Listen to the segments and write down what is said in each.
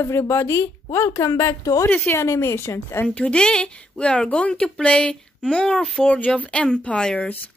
everybody, welcome back to Odyssey Animations and today we are going to play more Forge of Empires.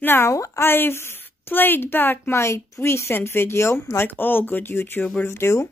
Now, I've played back my recent video, like all good YouTubers do,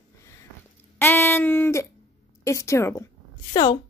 and it's terrible. So,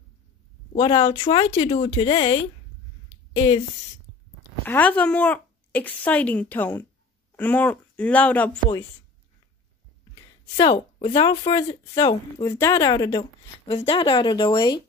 what I'll try to do today is have a more exciting tone, and a more loud up voice. So, without further, so with that out of the, with that out of the way,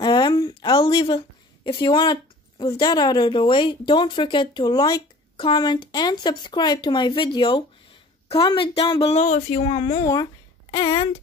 um, I'll leave a. If you wanna, with that out of the way, don't forget to like, comment, and subscribe to my video. Comment down below if you want more, and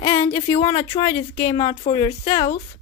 and if you wanna try this game out for yourself,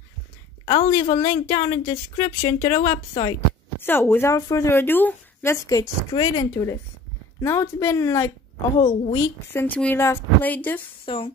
I'll leave a link down in the description to the website. So, without further ado, let's get straight into this. Now it's been like a whole week since we last played this, so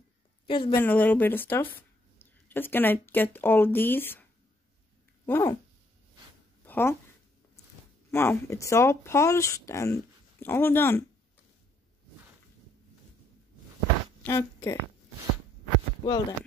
there's been a little bit of stuff. Just gonna get all these. Wow. Paul. Wow, it's all polished and all done. Okay. Well then.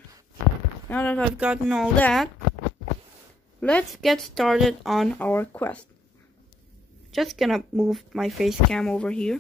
Now that I've gotten all that, let's get started on our quest. Just gonna move my face cam over here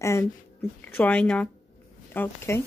and try not okay.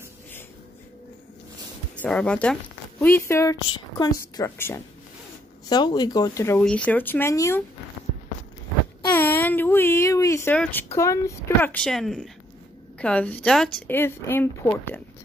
Sorry about that. Research construction. So we go to the research menu and we research construction because that is important.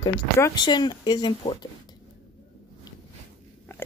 Construction is important.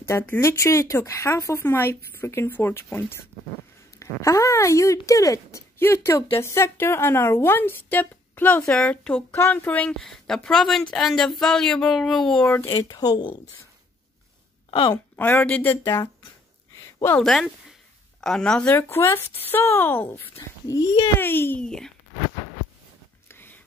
That literally took half of my freaking forge points. Ah you did it you took the sector and are one step closer to conquering the province and the valuable reward it holds. Oh, I already did that. Well then, another quest solved! Yay!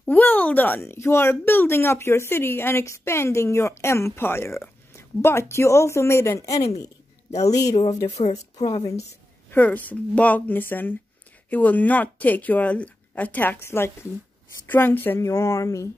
Well done! You are building up your city and expanding your empire. But you also made an enemy, the leader of the first province, Herse Bognisson. He will not take your attacks lightly. Strengthen your army.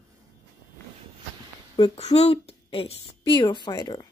Recruit a spear fighter.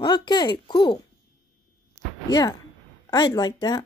Okay, cool. Yeah, I'd like that.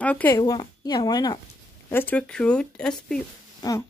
Okay, well, yeah, why not? Let's recruit a spear. Oh.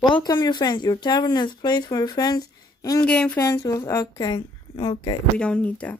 Welcome your friends. Your tavern is a place for your friends, in-game friends with... Okay, okay, we don't need that.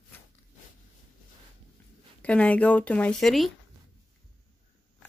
Can I go to my city?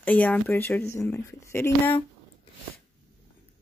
Yeah, I'm pretty sure this is my city now.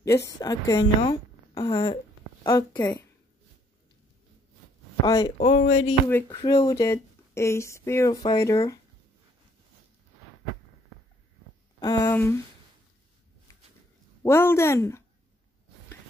Yes, okay, no. Uh, okay. I already recruited a spear fighter. Um, well then.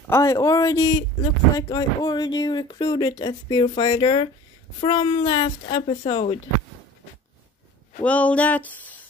I already, looks like I already recruited a spear fighter from last episode. Well, that's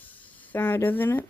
sad, isn't it?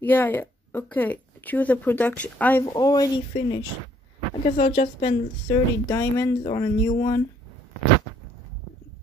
Yeah, yeah. Okay, choose a production. I've already finished. I guess I'll just spend 30 diamonds on a new one.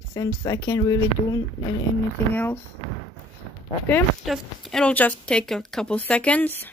Since I can't really do anything else. Okay, just it'll just take a couple seconds.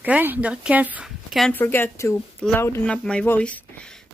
Okay, can't can't forget to louden up my voice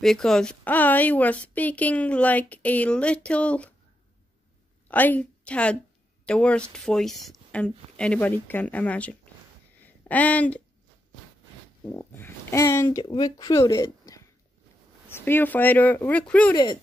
because I was speaking like a little I had the worst voice and anybody can imagine. And and recruited. Spearfighter recruited.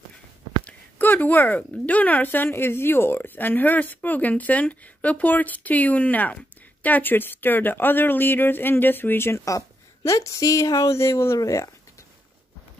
Good work. Dunarsson is yours, and Herse Bognisson reports to you now. That should stir the other leaders in this region up. Let's see how they will react.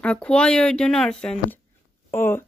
Acquire Dunarsson. Oh,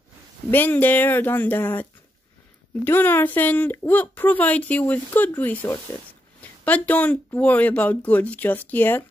been there, done that. Dunarsson will provide you with good resources. But don't worry about goods just yet.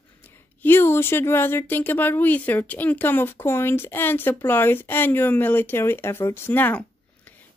You should rather think about research, income of coins and supplies, and your military efforts now.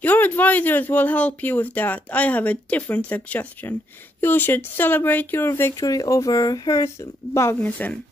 Your advisors will help you with that. I have a different suggestion. You should celebrate your victory over Herse Bognisson.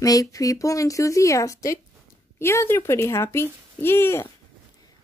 Make people enthusiastic. Yeah, they're pretty happy. Yeah.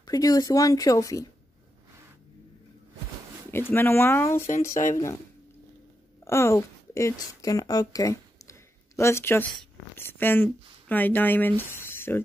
Produce one trophy. It's been a while since I've done. Oh, it's gonna okay. Let's just spend my diamonds so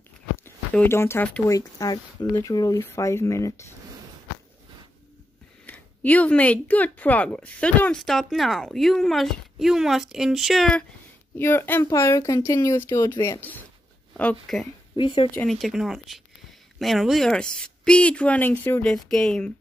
so we don't have to wait like literally five minutes. You've made good progress, so don't stop now. You must you must ensure your empire continues to advance. Okay, research any technology. Man, we are speed running through this game.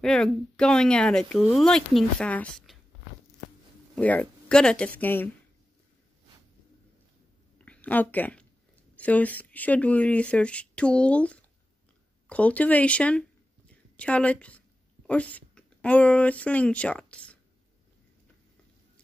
We are going at it lightning fast. We are good at this game. Okay, so should we research tools, cultivation, challets, or or slingshots?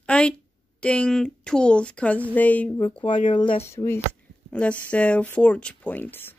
I think tools because they require less less uh, forge points.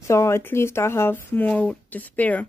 So at least I have more to spare.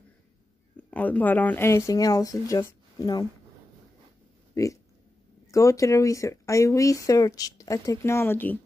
But on anything else, it's just no. We Go to the research. I researched a technology.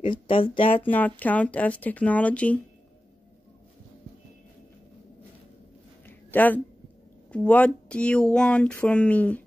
Is, does that not count as technology? That what do you want from me?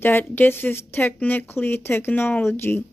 That this is technically technology.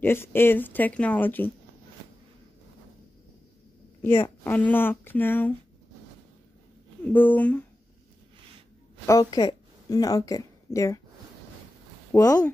This is technology. Yeah, unlock now. Boom. Okay. No, okay. There. Well,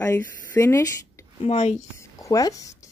I finished my quest.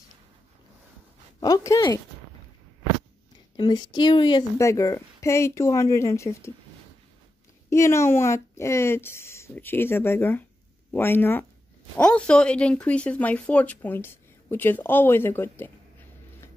Okay. The mysterious beggar. Pay 250. You know what? It's she's a beggar. Why not? Also, it increases my forge points, which is always a good thing.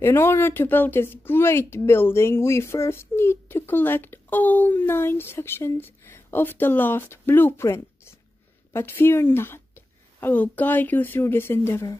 In order to build this great building, we first need to collect all nine sections of the lost blueprints. But fear not, I will guide you through this endeavor.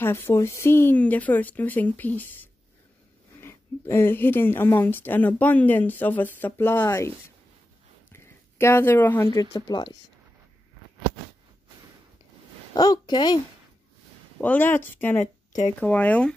I have foreseen the first missing piece, uh, hidden amongst an abundance of supplies. Gather a hundred supplies. Okay, well that's gonna take a while.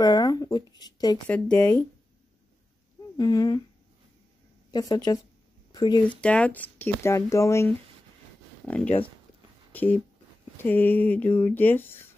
fur, which takes a day. Mm hmm Guess I'll just produce that, keep that going, and just keep to do this.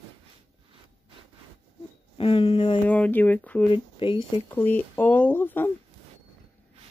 And I already recruited basically all of them.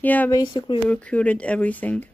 Yeah, basically recruited everything.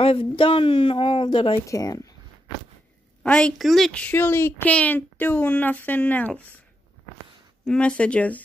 I've done all that I can. I literally can't do nothing else. Messages.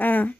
Ah.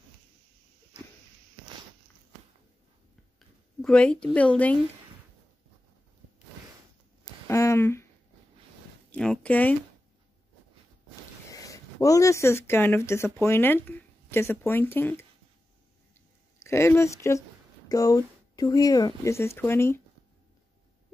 Great building. Um. Okay. Well, this is kind of disappointed. Disappointing. Okay, let's just go to here. This is 20.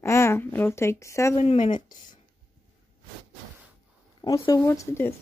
Ah, it'll take seven minutes. Also, what's this?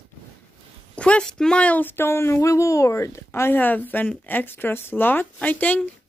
Quest milestone reward. I have an extra slot, I think.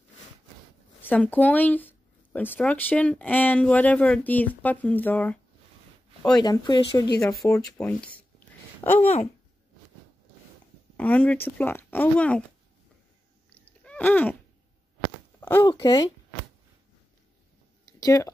Some coins, construction, and whatever these buttons are. Oh, wait, I'm pretty sure these are forge points. Oh, wow. 100 supply. Oh, wow. Oh. Okay.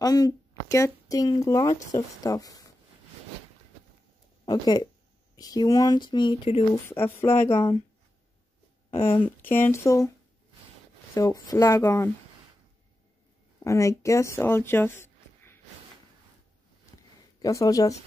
I'm getting lots of stuff. Okay, she wants me to do a flag on. Um, cancel. So, flag on. And I guess I'll just... Guess I'll just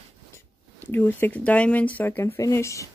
do six diamonds so I can finish.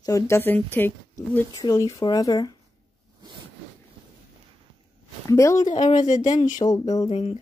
So it doesn't take literally forever. Build a residential building.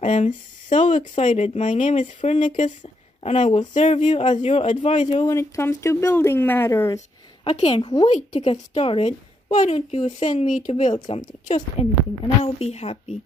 I am so excited. My name is Furnicus, and I will serve you as your advisor when it comes to building matters. I can't wait to get started. Why don't you send me to build something? Just anything, and I'll be happy.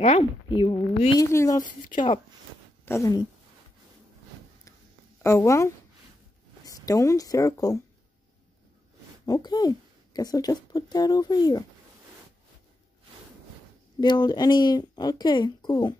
Wow, he really loves his job, doesn't he? Oh well, stone circle. Okay, guess I'll just put that over here build any okay cool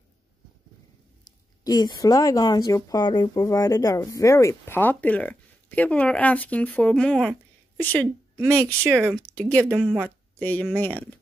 These flagons your pottery provided are very popular. People are asking for more. You should make sure to give them what they demand.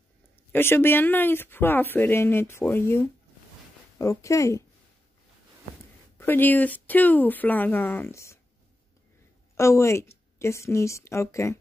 There should be a nice profit in it for you. Okay. Produce two flagons. Oh wait, this needs, okay.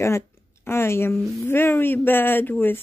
God, I am very bad with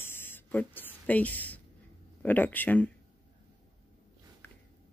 space production.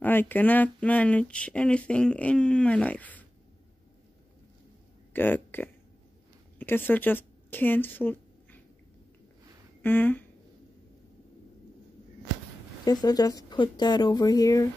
I cannot manage anything in my life. Okay. Guess I'll just cancel. Mm. Guess I'll just put that over here.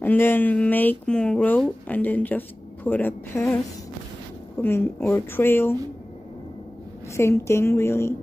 And then make more road and then just put a path. I mean, or trail. Same thing, really.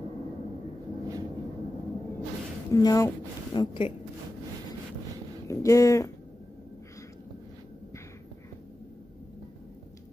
No. Okay. There.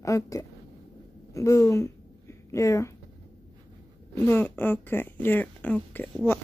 Okay. Boom. There. Boom. Okay. There. Okay. What?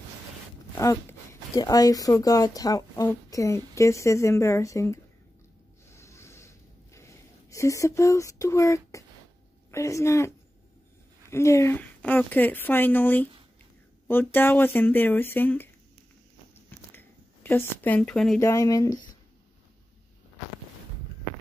Okay. I forgot how. Okay. This is embarrassing. Is this supposed to work but it's not there okay finally well that was embarrassing just spent 20 diamonds.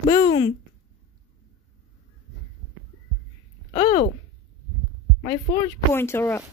Boom! Oh! My forge points are up.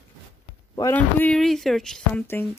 Why don't we research something?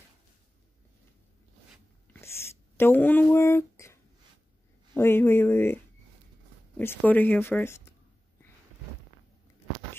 Stonework? Wait, wait, wait, wait. Let's go to here first.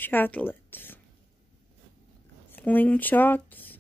Chatlets. Slingshots.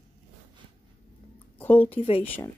Cultivation.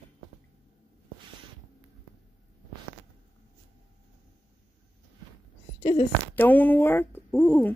This is stonework. Ooh.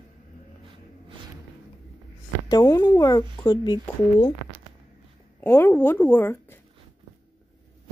Stonework could be cool. Or woodwork.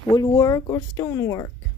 Woodwork or stonework.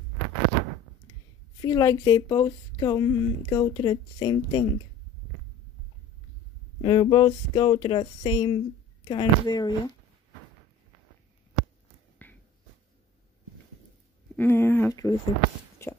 Feel like they both come go to the same thing. They both go to the same kind of area. I have to research. Okay.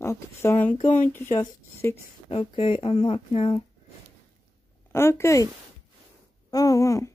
Okay, so I'm going to just six. Okay, unlock now. Okay. Oh, wow.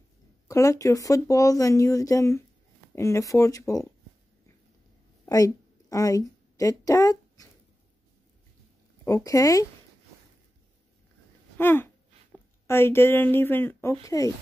Collect your footballs and use them in the forge bowl. I, I did that? Okay. Huh. I didn't even, okay.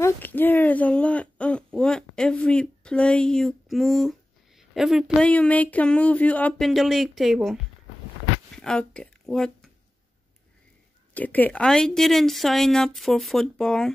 Okay, there's a lot of, what, every play you move Every play you make can move you up in the league table. Okay, what? Okay, I didn't sign up for football.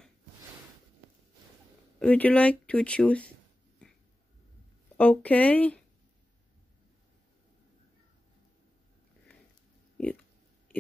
Would you like to choose? Okay.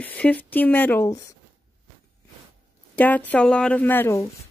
50 medals. That's a lot of medals.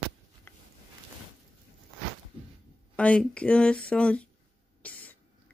I guess I'll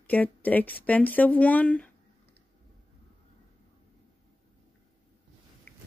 get the expensive one.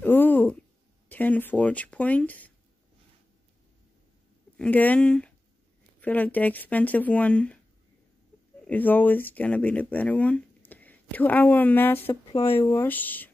Ooh, 10 forge points. Again, I feel like the expensive one is always gonna be the better one. Two hour mass supply rush.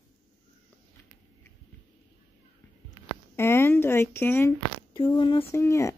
And I can't do nothing yet.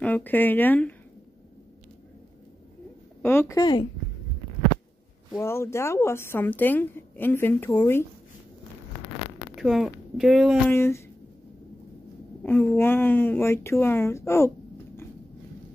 Okay then. Okay. Well, that was something. Inventory. Two. Do you want to one by two hours? Oh.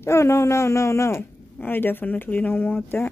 Oh no no no no! I definitely don't want that.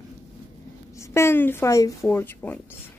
Spend five forge points.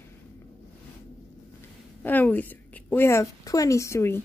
Uh, research. We have twenty-three.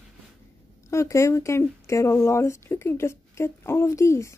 Okay, we can get a lot of. We can just get all of these.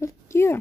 But yeah,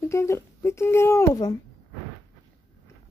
we can get we can get all of them.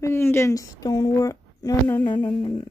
And then stonework. No, no, no, no, no,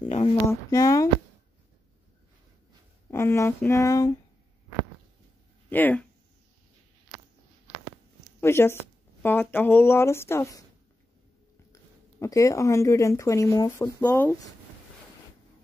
no. Unlock now. Unlock now. There. We just bought a whole lot of stuff. Okay, 120 more footballs.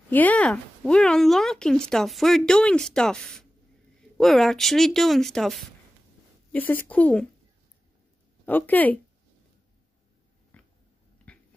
Yeah, we're unlocking stuff. We're doing stuff. We're actually doing stuff. This is cool. Okay.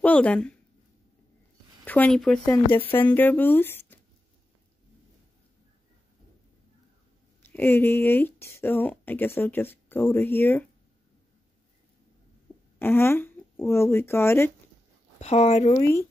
Well then. 20% defender boost. 88, so I guess I'll just go to here. Uh-huh. Well, we got it. Pottery.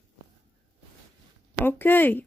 Okay.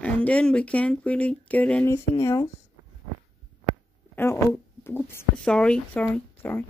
And then we can't really get anything else. Oh, oh oops. Sorry, sorry, sorry.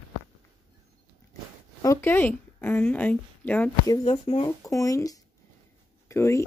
Okay. And I that gives us more coins. Three.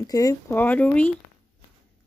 Okay, pottery.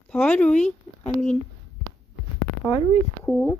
Pottery. I mean, pottery is cool.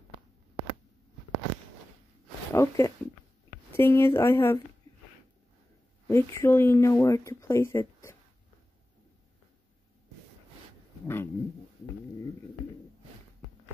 Okay. Thing is, I have literally nowhere to place it.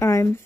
I'm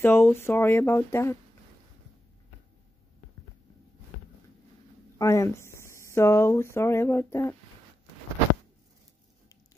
so sorry about that. I am so sorry about that.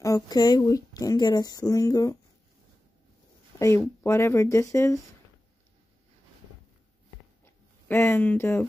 Okay, we can get a slinger. A whatever this is. And uh,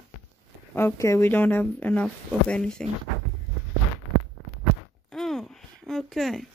okay, we don't have enough of anything. Oh, okay.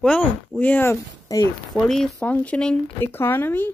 Well, we have a fully functioning economy.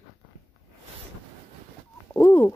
Ooh,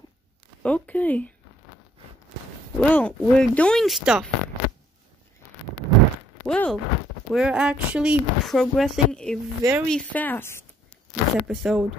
okay. Well, we're doing stuff. Well, we're actually progressing very fast this episode.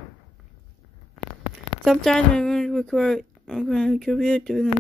Sometimes we require contribute to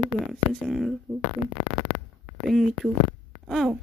bring me to oh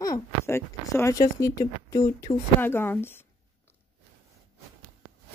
oh so I, so I just need to do two flagons.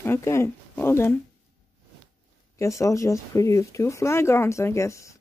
Okay, well then. Guess I'll just produce two flagons, I guess.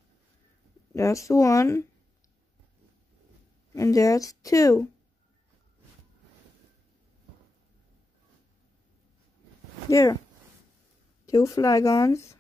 That's one. And that's two. There. Two flagons.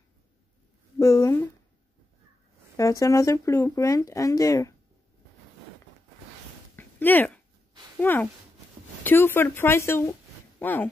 Boom. That's another blueprint. And there. There. Wow. Two for the price of... Wow.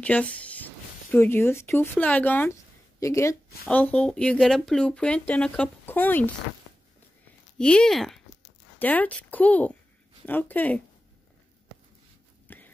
Just produce two flagons. You get a whole, you get a blueprint and a couple coins. Yeah. That's cool. Okay.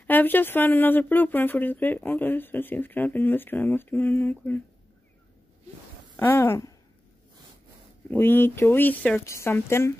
I have just found another blueprint for this great old expensive trap in mystery. I must have Oh. We need to research something.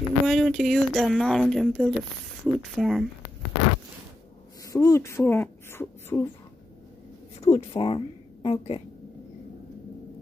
Why don't you use that knowledge and build a fruit farm? Fruit farm. Fruit, fruit, farm. Okay.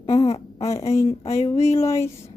Uh, I, I, I realize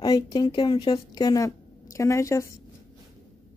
I think I'm just gonna, can I just,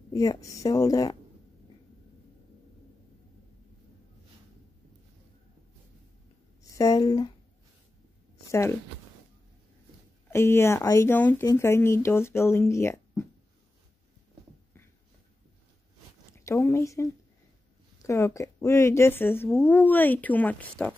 yeah, sell that? Sell, sell. Yeah, I don't think I need those buildings yet. Stone mason? Okay, wait, this is way too much stuff.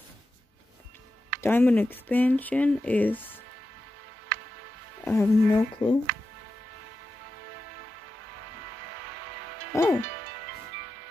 Diamond expansion is I have no clue. Oh.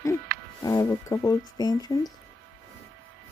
Hmm. I have a couple expansions.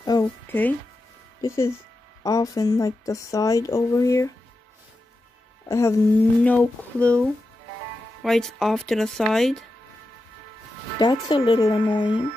Okay. This is off in like the side over here. I have no clue why it's off to the side. That's a little annoying.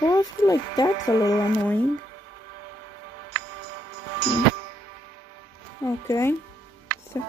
Well, I feel like that's a little annoying. Okay. So,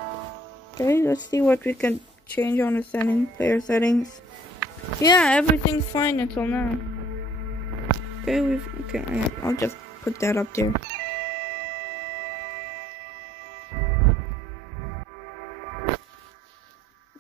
okay, let's see what we can change on the setting, player settings. Yeah, everything's fine until now. Okay, we've, okay, I'll just put that up there.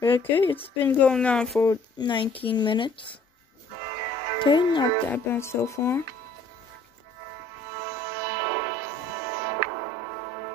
Okay, it's been going on for 19 minutes. Okay, not that bad so far.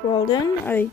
Well then, I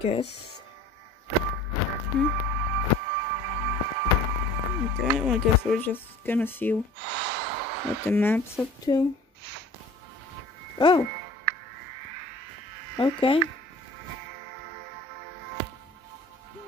guess. Hmm. Okay, well I guess we're just gonna see what the map's up to. Oh. Okay.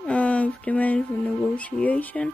Uh, demand for negotiation.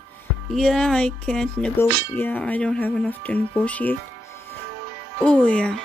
Yeah, I can't nego. Yeah, I don't have enough to negotiate. Oh yeah.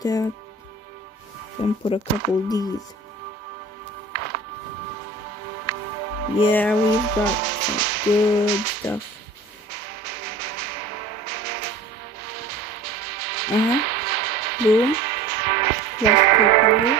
That. Then put a couple of these. Yeah, we've got some good stuff. Uh-huh. Boom. Plus two.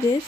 This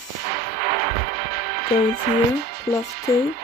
goes here. Plus two.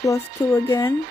Plus two again.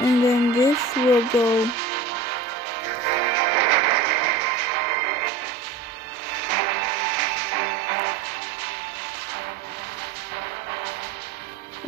And then this will go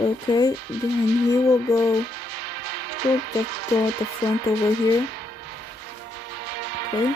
Okay, then he will go the door at the front over here. Okay.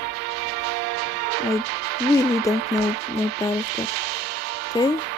I really don't know no battle stuff. Okay.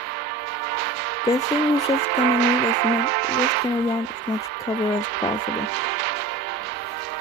Guessing we're just gonna need as much just gonna want as much cover as possible.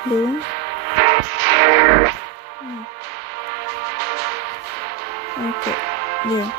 Boom. Hmm. Okay, yeah.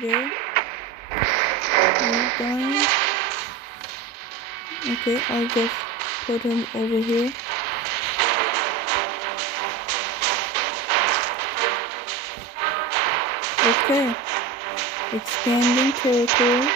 there. Okay, I'll just put him over here. Okay. Expanding territory.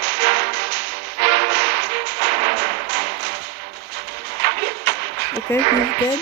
Okay, he's dead.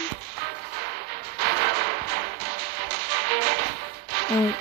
Um, Alright.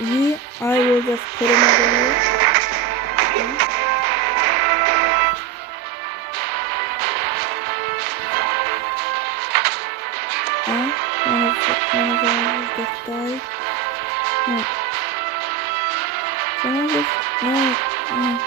Yeah, I will just put him over here. Okay. Ah, one of one of them just died. No. I just, no, no.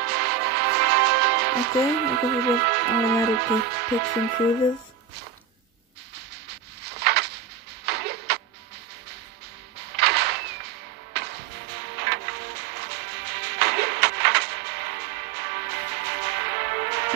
Okay, I guess it just automatically picks and chooses.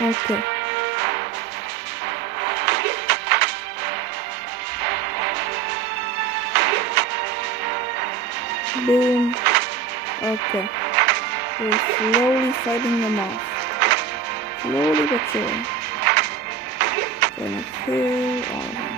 Okay. Boom. Okay. We're slowly fighting them off. Slowly but surely. Gonna kill all of them.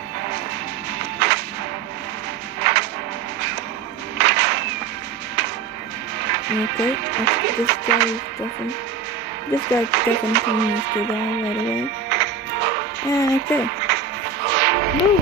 Okay, uh, this guy is definitely this guy definitely needs to die right away. And okay. Boom.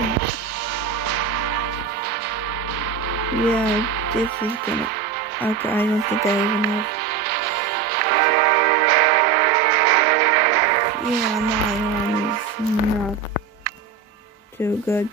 Yeah, this is gonna. Okay, I don't think I even have. Yeah, my arm is not too good.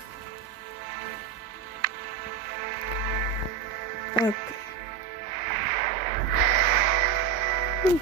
Okay. Whew.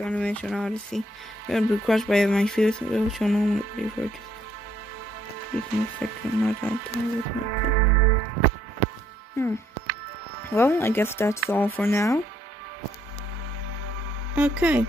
Animation Odyssey. It would be crushed by my fears, which will normally be referred to. Can affect or not outside Hmm. Well, I guess that's all for now. Okay.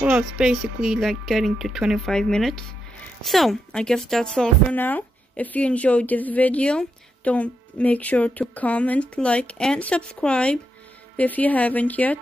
Well, it's basically like getting to 25 minutes. So, I guess that's all for now. If you enjoyed this video, don't make sure to comment, like, and subscribe if you haven't yet.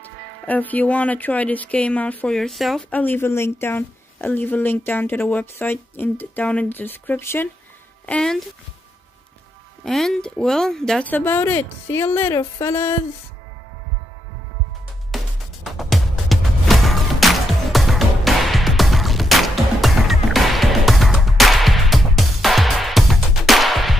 If you want to try this game out for yourself, I'll leave a link down. I'll leave a link down to the website in down in the description. And and well, that's about it. See you later, fellas.